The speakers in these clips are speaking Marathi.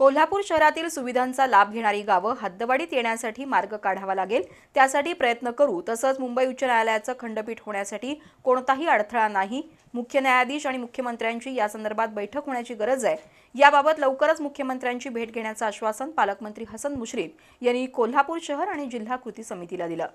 कोल्हापूर शहरातील सुविधांचा लाभ घेणारी गावं हद्दवाडीत येण्यासाठी मार्ग काढावा लागेल. त्यासाठी प्रयत्न करू. तसंच मुंबई उच्च न्यायालयाचं खंडपीठ होण्यासाठी कोणताही अडथळा नाही. मुख्य न्यायाधीश आणि मुख्यमंत्र्यांची या संदर्भात बैठक होण्याची गरज आहे. याबाबत लवकरच मुख्यमंत्र्यांची भेट घेण्याचं आश्वासन पालकमंत्री हसन मुश्रीफ यांनी कोल्हापूर शहर आणि जिल्हा कृती समितीला दिलं.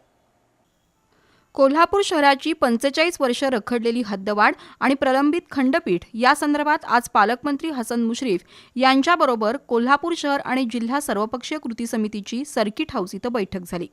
कोल्हापूर शहराची पंचेचाळीस वर्ष रखडलेली हद्दवाढ आणि प्रलंबित खंडपीठ या संदर्भात आज पालकमंत्री हसन मुश्रीफ यांच्याबरोबर कोल्हापूर शहर आणि जिल्हा सर्वपक्षीय कृती समितीची सर्किट हाऊस इथं बैठक झाली.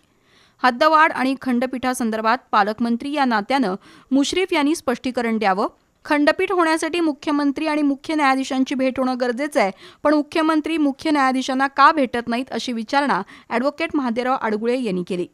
हद्दवाढ आणि खंडपीठासंदर्भात पालकमंत्री या नात्यानं मुश्रीफ यांनी स्पष्टीकरण द्यावं. खंडपीठ होण्यासाठी मुख्यमंत्री आणि मुख्य न्यायाधीशांची भेट होणं गरजेचं आहे पण मुख्यमंत्री मुख्य न्यायाधीशांना का भेटत नाहीत अशी विचारणा ॲडव्होकेट महादेवराव आडगुळे यांनी केली.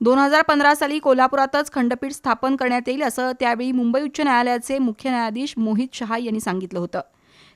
दोन हजार पंधरा साली कोल्हापुरातच खंडपीठ स्थापन करण्यात येईल असं त्यावेळी मुंबई उच्च न्यायालयाचे मुख्य न्यायाधीश मोहित शहा यांनी सांगितलं होतं.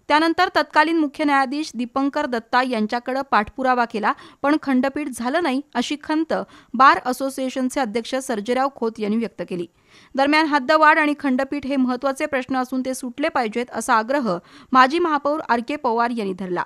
त्यानंतर तत्कालीन मुख्य न्यायाधीश दीपंकर दत्ता यांच्याकडे पाठपुरावा केला पण खंडपीठ झालं नाही अशी खंत बार असोसिएशनचे अध्यक्ष सर्जेराव खोत यांनी व्यक्त केली. दरम्यान हद्दवाढ आणि खंडपीठ हे महत्त्वाचे प्रश्न असून ते सुटले पाहिजेत असा आग्रह माजी महापौर आर के पवार यांनी धरला.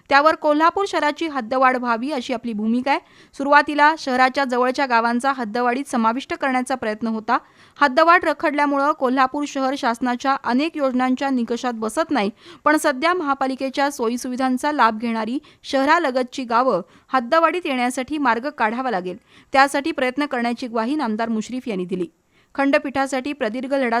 त्यावर कोल्हापूर शहराची हद्दवाढ व्हावी अशी आपली भूमिका आहे. सुरुवातीला शहराच्या जवळच्या गावांचा हद्दवाढीत समाविष्ट करण्याचा प्रयत्न होता. हद्दवाढ रखडल्यामुळं कोल्हापूर शहर शासनाच्या अनेक योजनांच्या निकषात बसत नाही पण सध्या महापालिकेच्या सोयीसुविधांचा लाभ घेणारी शहरालगतची गावं हद्दवाढीत येण्यासाठी मार्ग काढावा लागेल. त्यासाठी प्रयत्न करण्याची ग्वाही नामदार मुश्रीफ यांनी दिली. खंडपीठासाठी प्रदीर्घ लढा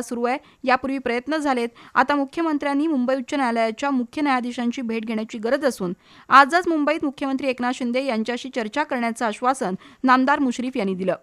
सुरू आहे. यापूर्वी प्रयत्न झालेत. आता मुख्यमंत्र्यांनी मुंबई उच्च न्यायालयाच्या मुख्य न्यायाधीशांची भेट घेण्याची गरज असून आजच मुंबईत मुख्यमंत्री एकनाथ शिंदे यांच्याशी चर्चा करण्याचं आश्वासन नामदार मुश्रीफ यांनी दिलं.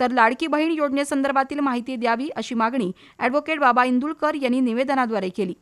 तर लाडकी बहीण योजनेसंदर्भातील माहिती द्यावी अशी मागणी ॲडव्होकेट बाबा इंदुलकर यांनी निवेदनाद्वारे केली.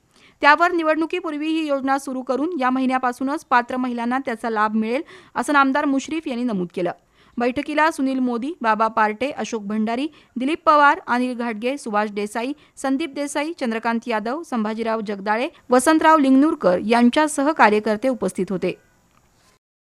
त्यावर निवडणुकीपूर्वी ही योजना सुरू करून या महिन्यापासूनच पात्र महिलांना त्याचा लाभ मिळेल असं नामदार मुश्रीफ यांनी नमूद केलं. बैठकीला सुनील मोदी बाबा पार्टे अशोक भंडारी दिलीप पवार अनिल घाटगे सुभाष देसाई संदीप देसाई चंद्रकांत यादव संभाजीराव जगदाळे वसंतराव लिंगनूरकर यांच्यासह कार्यकर्ते उपस्थित होते.